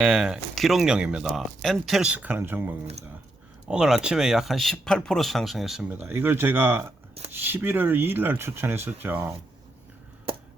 예, 기록령입니다. 엔텔스카는 종목입니다. 오늘 아침에 약 한 18% 상승했습니다. 이걸 제가 11월 2일 날 추천했었죠.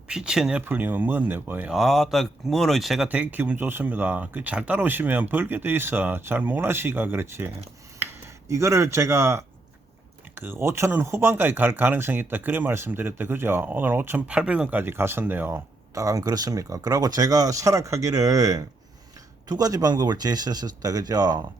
피치앤 애플님은 뭔 내 보여. 아, 딱, 뭐로 제가 되게 기분 좋습니다. 그 잘 따라오시면 벌게 돼 있어. 잘 못하시가 그렇지. 이거를 제가 그 5천원 후반까지 갈 가능성이 있다. 그래 말씀드렸다. 그죠? 오늘 5,800원까지 갔었네요. 딱 안 그렇습니까? 그러고 제가 사락하기를 두 가지 방법을 제시했었다. 그죠?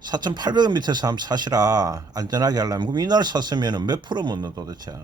4,800원 밑에서 한번 사시라. 안전하게 하려면. 그럼 이날 샀으면 몇 프로 먹노 도대체?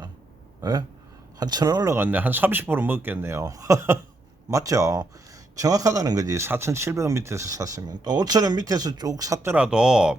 예? 한천원 올라갔네. 한 30% 먹겠네요. 맞죠? 정확하다는 거지. 4,700원 밑에서 샀으면. 또 5,000원 밑에서 쭉 샀더라도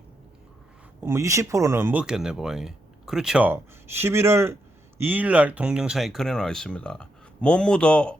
뭐 20%는 먹겠네, 보이. 그렇죠. 11월 2일 날 동영상에 그래 나와 있습니다. 못무도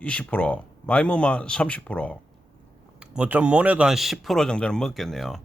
20%, 마이무만 30%, 뭐좀 못해도 한 10% 정도는 먹겠네요.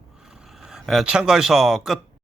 예, 참고해서 끝.